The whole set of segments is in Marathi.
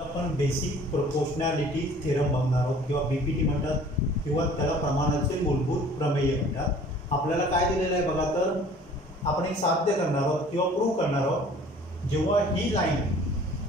आपण बेसिक प्रपोशनॅलिटी थेरम बघणार आहोत किंवा बी पी टी म्हणतात किंवा त्याला प्रमाणाचे मूलभूत प्रमेय म्हणतात. आपल्याला काय दिलेलं आहे बघा तर आपण एक साध्य करणार आहोत किंवा प्रूव्ह करणार आहोत. जेव्हा ही लाईन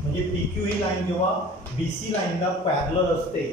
म्हणजे पी क्यू ही लाईन जेव्हा बी सी लाईनला पॅरलर असते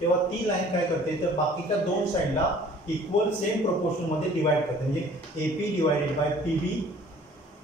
तेव्हा ती लाईन काय करते? तर बाकीच्या दोन साईडला इक्वल सेम प्रपोशनमध्ये डिवाइड करते. म्हणजे A P divided by P B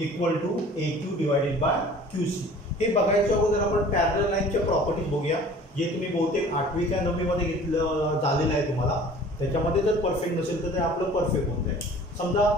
equal to A Q divided by Q C हे बघायच्या अगोदर आपण पॅरल लाईनच्या प्रॉपर्टीज बघूया. जे तुम्ही बहुतेक आठवी किंवा नववीमध्ये घेतलं झालेलं आहे तुम्हाला. त्याच्यामध्ये जर परफेक्ट नसेल तर ते आपलं परफेक्ट होत आहे समजा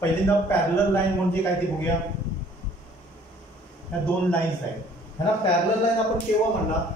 पहिल्यांदा पॅरलर लाईन म्हणजे काय ते बघूया. ह्या दोन लाईन्स आहेत. ह्याला पॅरलर लाईन आपण केव्हा म्हणणार?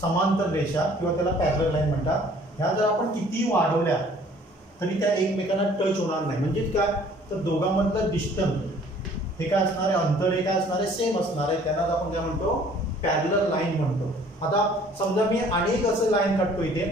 समांतर रेषा किंवा त्याला पॅरलर लाईन म्हणतात. ह्या जर आपण कितीही वाढवल्या तरी त्या एकमेकांना टच होणार नाही. म्हणजेच काय? तर दोघांमधलं डिस्टन्स हे काय असणार आहे अंतर हे काय असणार आहे सेम असणार. आहे त्यांना आपण काय म्हणतो? पॅरलर लाईन म्हणतो. आता समजा मी अनेक असं लाईन काढतो इथे.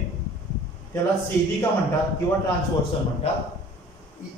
त्याला सेदिका म्हणतात किंवा ट्रान्सवर्सल म्हणतात.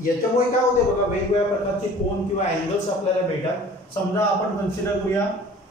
याच्यामुळे काय होते बघा वेगवेगळ्या प्रकारचे कोन किंवा अँगल्स आपल्याला भेटतात. समजा आपण कन्सिडर करूया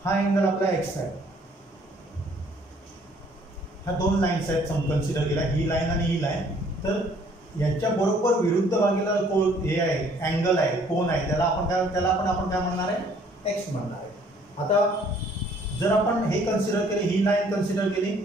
हा अँगल आपला एक्स आहे. ह्या दोन लाईन्स आहेत कन्सिडर केला. ही लाईन आणि ही लाईन तर याच्या बरोबर विरुद्ध भागीला कोण हे आहे अँगल आहे कोण आहे त्याला आपण काय त्याला पण आपण काय म्हणणार आहे? एक्स म्हणणार आहे. आता जर आपण हे कन्सिडर केले ही लाईन कन्सिडर केली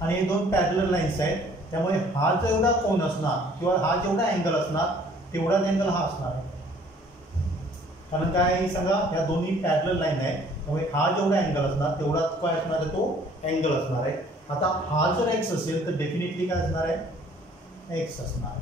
आणि हे दोन पॅरलर लाईन्स आहेत त्यामुळे हा जेवढा कोण असणार किंवा हा जेवढा अँगल असणार तेवढाच अँगल हा असणार आहे. कारण काय सांगा या दोन्ही पॅरलर लाईन आहे त्यामुळे हा जेवढा अँगल असणार तेवढाच काय असणार आहे तो अँगल असणार आहे. आता हा जर एक्स असेल तर डेफिनेटली काय असणार आहे? एक्स असणार.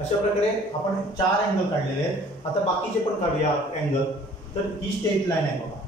अशा प्रकारे आपण चार अँगल काढलेले आहेत. आता बाकीचे पण काढूया अँगल तर ही स्टेट लाईन आहे बघा.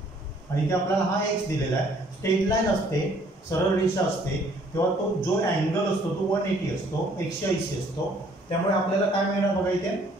आणि इथे आपल्याला हा एक्स दिलेला आहे. स्टेट लाईन असते सरळ रेषा असते. तेव्हा तो जो अँगल असतो तो वन एटी असतो एकशे ऐंशी असतो. त्यामुळे आपल्याला काय मिळणार बघा इथे?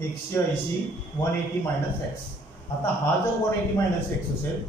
एकशे ऐंशी वन एटी मायनस एक्स आता हा जर वन एटी मायनस एक्स असेल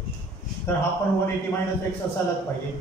तर हा पण वन एटी मायनस एक्स असायलाच पाहिजे.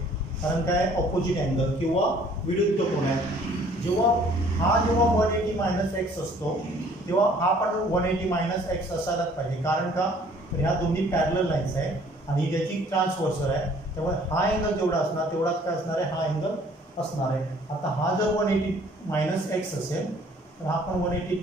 कारण काय? ऑपोजिट अँगल किंवा विरुद्ध कोण आहे. जेव्हा हा जेव्हा वन एटी मायनस एक्स असतो तेव्हा हा पण वन एटी मायनस एक्स असायलाच पाहिजे. कारण का? तर ह्या दोन्ही पॅरलर लाईन्स आहे आणि त्याची ट्रान्सवर्सर आहे त्यामुळे हा अँगल जेवढा असणार तेवढाच काय असणार आहे? हा अँगल असणार आहे. आता हा जर वन एटी मायनस एक्स असेल तर हा पण वन एटी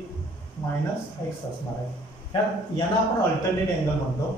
मायनस एक्स असणार आहे. ह्या यांना आपण अल्टरनेट अँगल म्हणतो.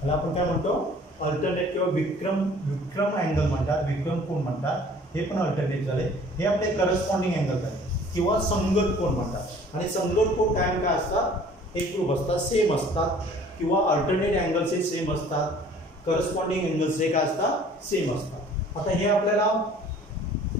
ह्याला आपण काय म्हणतो? अल्टरनेट किंवा विक्रम विक्रम अँगल म्हणतात. विक्रम कोण म्हणतात? हे पण अल्टरनेट झाले हे आपले करस्पॉन्डिंग अँगल झाले किंवा संगत कोण म्हणतात. आणि संगत कोण कायम काय असतात? एक ग्रुप असतात. सेम असतात. किंवा अल्टरनेट अँगल्स हे सेम असतात. करस्पॉन्डिंग अँगल्स हे काय असतात? सेम असतात. आता हे आपल्याला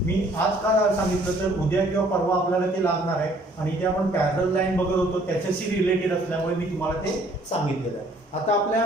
मी आज का सांगितलं तर उद्या किंवा परवा आपल्याला ते लागणार आहे. आणि ते आपण पॅरल लाईन बघत होतो. त्याच्याशी रिलेटेड असल्यामुळे मी तुम्हाला ते सांगितलेलं आहे. आता आपल्या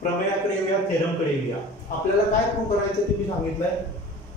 प्रमेयाकडे येऊया थेरमकडे येऊया. आपल्याला काय प्रूव्ह करायचं ते मी सांगितलंय?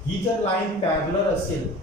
ही जर लाईन पॅरलर असेल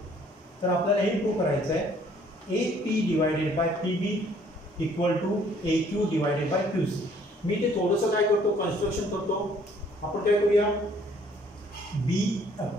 तर आपल्याला हे प्रूव्ह करायचं आहे A P divided by P B equal to A Q divided by Q C मी ते थोडंसं काय करतो कन्स्ट्रक्शन करतो. आपण काय करूया? बी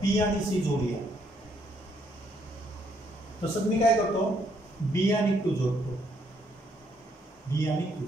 पी आणि सी जोडूया. तसंच मी काय करतो? बी आणि क्यू जोडतो. बी आणि क्यू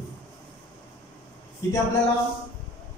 इथे आपल्याला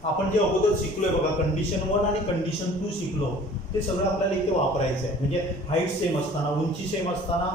आपण जे अगोदर शिकलोय बघा कंडिशन वन आणि कंडिशन टू शिकलो. ते सगळं आपल्याला इथे वापरायचं आहे. म्हणजे हाईट सेम असताना उंची सेम असताना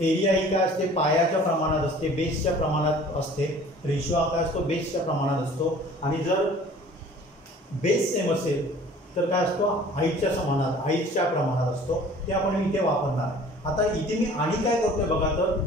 एरिया ही काय असते? पायाच्या प्रमाणात असते बेसच्या प्रमाणात असते. रेशो हा काय असतो? बेसच्या प्रमाणात असतो. आणि जर बेस सेम असेल तर काय असतो? हाईटच्या समानात हाईटच्या प्रमाणात असतो. ते आपण इथे वापरणार आता इथे मी आणि काय करतोय बघा तर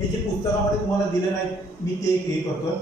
हे जे पुस्तकामध्ये तुम्हाला दिलं नाही मी ते एक हे करतोय.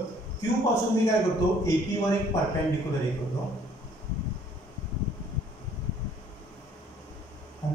क्यू पासून मी काय करतो? ए पीवर एक परपेंडिक्युलर हे करतो.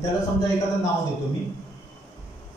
आणि त्याला समजा एखादं नाव देतो मी.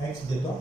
एक्स देतो.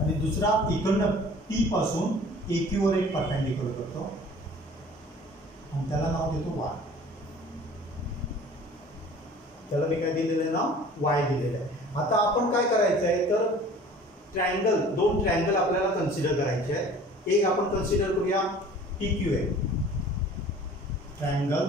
आणि दुसरा इकडनं पी पासून ए क्यूवर एक परपेंडिक्युलर करतो आणि त्याला नाव देतो वाय त्याला मी काय दिलेलं आहे नाव वाय दिलेलं आहे. आता आपण काय करायचं आहे? तर ट्रायंगल दोन ट्रायंगल आपल्याला कन्सिडर करायचे आहेत एक आपण कन्सिडर करूया पी क्यू आहे ट्रायंगल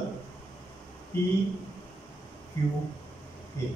टी क्यू हे.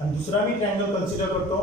आणि दुसरा मी ट्रँगल कन्सिडर करतो.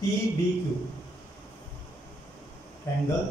T B Q triangle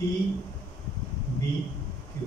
T B Q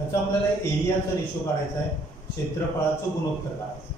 याचा आपल्याला एरियाचा रेशो काढायचा आहे. क्षेत्रफळाचं गुणोत्तर काढायचं.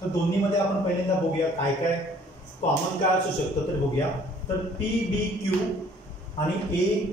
तर दोन्हीमध्ये आपण पहिल्यांदा बघूया काय काय कॉमन काय असू शकतं तर बघूया. तर पी बी क्यू आणि ए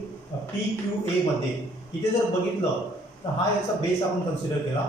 पी क्यू ए मध्ये. इथे जर बघितलं तर हा याचा बेस आपण कन्सिडर केला.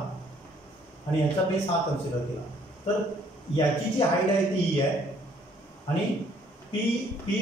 आणि याचा बेस हा कन्सिडर केला. तर याची जी हाईट आहे ती ही आहे. आणि पी पी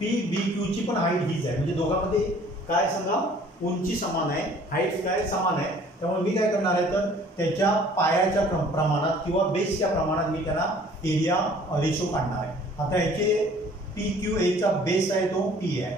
पी बी क्यूची पण हाईट हीच आहे. म्हणजे दोघांमध्ये काय सांगा उंची समान आहे हाईट काय समान आहे. त्यामुळे मी काय करणार आहे तर त्याच्या पायाच्या प्र प्रमाणात किंवा बेसच्या प्रमाणात मी त्याला एरिया रेशो काढणार आहे. आता याचे पी क्यू एचा बेस आहे तो पी आहे.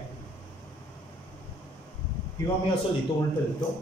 किंवा मी असं लिहितो उलट लिहितो.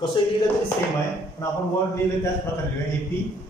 कसं लिहिलं तरी सेम आहे पण आपण वर्ड लिहिलं त्याच प्रकारे लिहूया. ए पी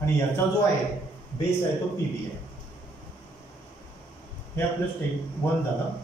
आणि याचा जो आहे बेस आहे तो पी बी आहे. हे आपलं स्टेप वन झालं.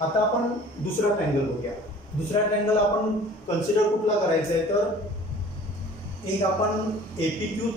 आता आपण दुसरा ट्रँगल बघूया. दुसरा ट्रँगल आपण कन्सिडर कुठला करायचा आहे? तर एक आपण ए पी क्यू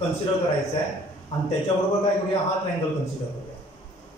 कन्सिडर करायचा आहे. आणि त्याच्याबरोबर काय करूया? हा ट्रँगल कन्सिडर करूया.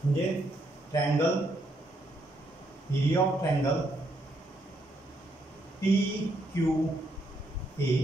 म्हणजे triangle area of triangle P Q A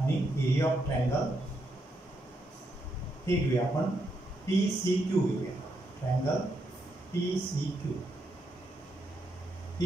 आणि एरिया ऑफ ट्रँगल हे घेऊया आपण. पी सी क्यू घेऊया. ट्रँगल पी सी क्यू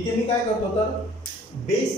इथे मी काय करतो तर बेस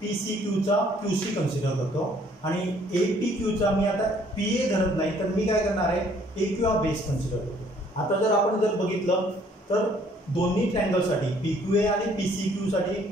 पी सी क्यूचा क्यू सी कन्सिडर करतो. आणि ए पी क्यूचा मी आता पी ए धरत नाही तर मी काय करणार आहे? ए क्यू हा बेस कन्सिडर करतो. आता जर आपण जर बघितलं तर दोन्ही ट्रँगलसाठी पी क्यू ए आणि पी सी क्यूसाठी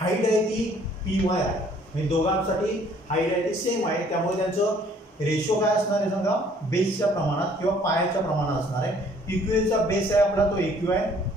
हाईट आहे ती पी वाय आहे. म्हणजे दोघांसाठी हाईट आहे ती सेम आहे. त्यामुळे त्यांचं रेशो काय असणार आहे सांगा? बेसच्या प्रमाणात किंवा पायाच्या प्रमाणात असणार आहे. पी क्यू एचा बेस आहे आपला तो ए क्यू आहे.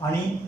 आणि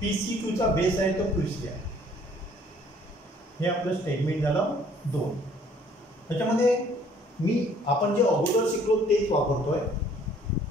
पी सी क्यूचा बेस आहे तो क्यू सी आहे. हे आपलं स्टेटमेंट झालं दोन. त्याच्यामध्ये मी आपण जे अगोदर शिकलो तेच वापरतोय.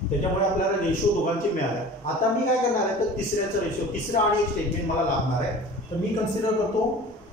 त्याच्यामुळे आपल्याला रेशो दोघांचे मिळाले. आता मी काय करणार आहे? तर तिसऱ्याचा रेशो तिसरा आणि एक स्टेटमेंट मला लागणार आहे. तर मी कन्सिडर करतो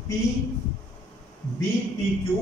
P B P Q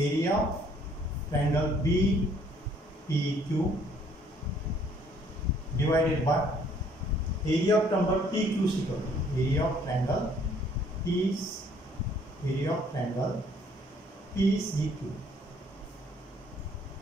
area triangle B P Q divided by area of triangle P Q शिकवतो area of triangle P area of triangle P C Q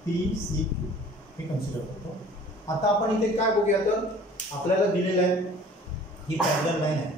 P C Q हे कन्सिडर करतो. आता आपण इथे काय बघूया तर आपल्याला दिलेलं आहे ही पॅरल लाईन आहे.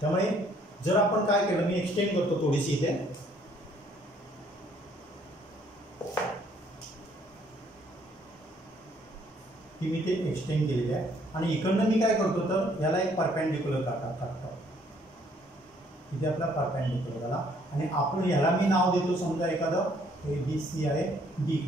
त्यामुळे जर आपण काय केलं मी एक्सटेंड करतो थोडीशी इथे. ती मी ते एक्सटेंड केलेली आहे. आणि इकडनं मी काय करतो तर याला एक परपॅन्डिक्युलर काटा टाकतो इथे आपला परपॅन्डिक्युलर आला आणि आपण याला मी नाव देतो समजा एखादं. ए बी सी आहे डी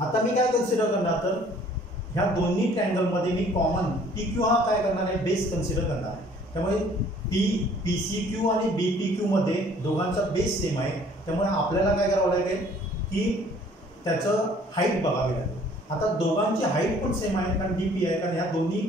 आता मी काय कन्सिडर करणार तर ह्या दोन्ही ट्रँगलमध्ये मी कॉमन पी क्यू हा काय करणार आहे? बेस कन्सिडर करणार आहे. त्यामुळे पी पी सी क्यू आणि बी पी क्यूमध्ये दोघांचा बेस सेम आहे. त्यामुळे आपल्याला काय करावं लागेल? की त्याचं हाईट बघावी लागेल. आता दोघांची हाईट पण सेम आहे कारण डी पी आहे कारण ह्या दोन्ही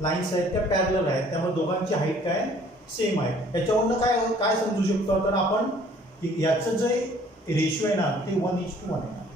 लाईन्स आहेत त्या पॅरल आहेत. त्यामुळे दोघांची हाईट काय? सेम आहे. याच्यावरनं काय काय समजू शकतो? तर आपण याचं जे रेशिओ आहे ना ते वन इज टू वन आहे.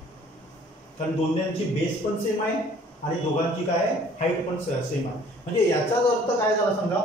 कारण दोन्हींची बेस पण सेम आहे आणि दोघांची काय आहे? हाईट पण सेम आहे. म्हणजे याचाच अर्थ काय झाला सांगा?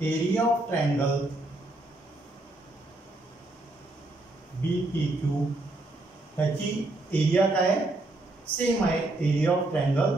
Area of triangle B P Q त्याची एरिया काय सेम आहे. Area of triangle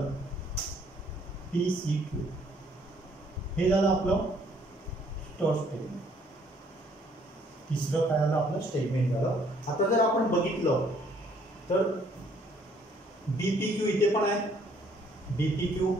P C Q हे झालं आपलं स्टोर तिसरं काय आलं? आपलं स्टेटमेंट झालं. आता जर आपण बघितलं तर बी पी क्यू इथे पण आहे. बी पी क्यू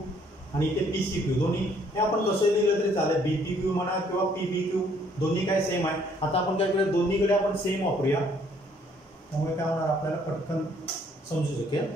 आणि इथे पी सी क्यू दोन्ही हे आपण कसं लिहिलं तरी चालेल. बी पी क्यू म्हणा किंवा पी बी क्यू दोन्ही काय सेम आहे. आता आपण काय करूया? दोन्हीकडे आपण सेम वापरूया. त्यामुळे काय होणार? आपल्याला पटकन समजू शकेल.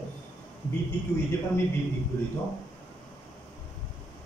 बी पी क्यू इथे पण मी बी पी क्यू लिहितो.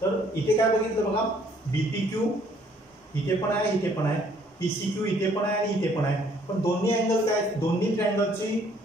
तर इथे काय बघितलं बघा? बी पी क्यू इथे पण आहे इथे पण आहे. पी सी क्यू इथे पण आहे आणि इथे पण आहे. पण दोन्ही अँगल काय दोन्ही ट्रँगलची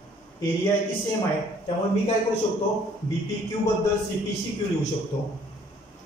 एरिया आहे ती सेम आहे. त्यामुळे मी काय करू शकतो? बी पी क्यू बद्दल सी पी सी क्यू लिहू शकतो.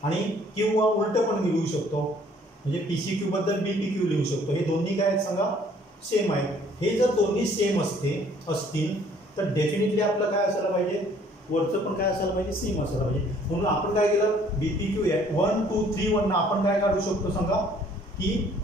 आणि किंवा उलट पण लिहू शकतो. म्हणजे पी सी क्यू बद्दल बी पी क्यू लिहू शकतो. हे दोन्ही काय आहेत सांगा? सेम आहेत. हे जर दोन्ही सेम असते असतील तर डेफिनेटली आपलं काय असायला पाहिजे? वरचं पण काय असायला पाहिजे? सेम असायला पाहिजे. म्हणून आपण काय केलं? बीपी क्यू आहे. वन टू थ्री वन आपण काय काढू शकतो सांगा? की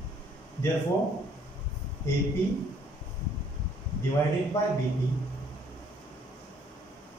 Therefore, AP divided by BP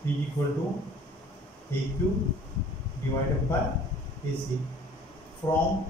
is equal to AQ divided by AC from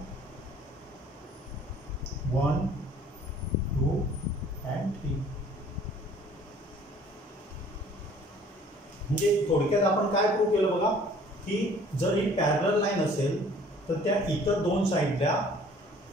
1, 2 and 3. म्हणजे थोडक्यात आपण काय प्रूव्ह केलं बघा की जर ही पॅरल लाईन असेल तर त्या इतर दोन साईडला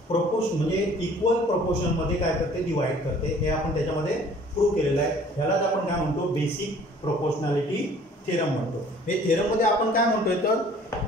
प्रपोर्शन म्हणजे इक्वल प्रपोर्शनमध्ये काय करते डिवाइड करते. हे आपण त्याच्यामध्ये प्रूव्ह केलेलं आहे. ह्यालाच आपण काय म्हणतो? बेसिक प्रोपोर्शनॅलिटी थेरम म्हणतो. हे थेरममध्ये आपण काय म्हणतोय तर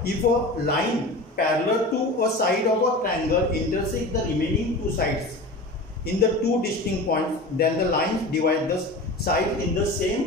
if a line parallel to a side of a triangle intersect the remaining two sides in the two distinct point then the line divide the side in the same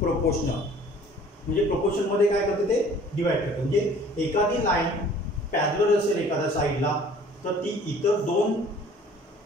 proportional म्हणजे proportion काय करते ते? डिवाइड करते. म्हणजे एखादी लाईन पॅरलर असेल एखाद्या साईडला तर ती इतर दोन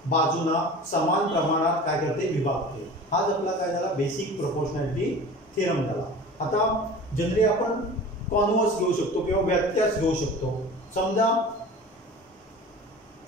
बाजूना समान प्रमाणात काय करते? विभागते हाच आपला काय झाला? बेसिक प्रपोर्शनॅलिटी थिअरम झाला. आता जनरली आपण कॉन्व्हर्स घेऊ शकतो किंवा व्यत्यास घेऊ शकतो. समजा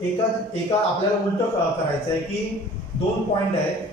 एका एका आपल्याला उलट करायचं आहे की दोन पॉईंट आहे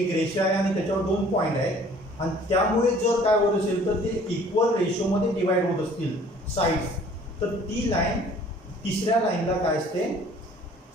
एक रेषा आहे आणि त्याच्यावर दोन पॉईंट आहे. आणि त्यामुळे जर काय होत असेल तर ते इक्वल रेशोमध्ये डिवाइड होत असतील. साईड्स तर ती लाईन तिसऱ्या लाईनला काय असते?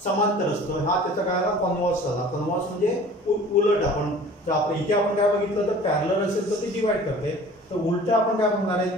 समांतर असतो. हा त्याचा काय झाला? कॉन्व्हर्स झाला. कॉन्व्हर्स म्हणजे उलट आपण जर आपण इथे आपण काय बघितलं तर पॅरलर असेल तर ते डिवाइड करते. तर उलट आपण काय म्हणणार आहे?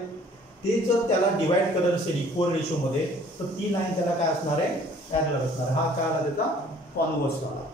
ते जर त्याला डिवाइड करत असेल इक्वल रेशोमध्ये तर ती लाईन त्याला काय असणार आहे? पॅरलर असणार. हा काय आला त्याचा? कॉन्व्हर्स आला.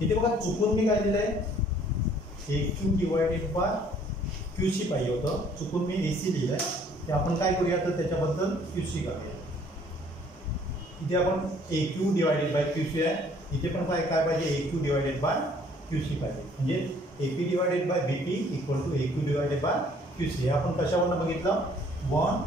इथे बघा चुकून मी काय दिलंय A Q divided by Q C पाहिजे होतं. चुकून मी ए सी लिहिलंय. ते आपण काय करूया तर त्याच्याबद्दल क्यू सी करूया. इथे आपण A Q divided by Q C आहे. इथे पण काय काय पाहिजे? A Q divided by Q C पाहिजे. म्हणजे A P divided by B P equal to A Q divided by Q C हे आपण कशावरनं बघितलं? वन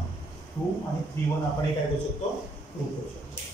टू आणि थ्री वन आपण हे काय करू शकतो? प्रूव्ह करू शकतो.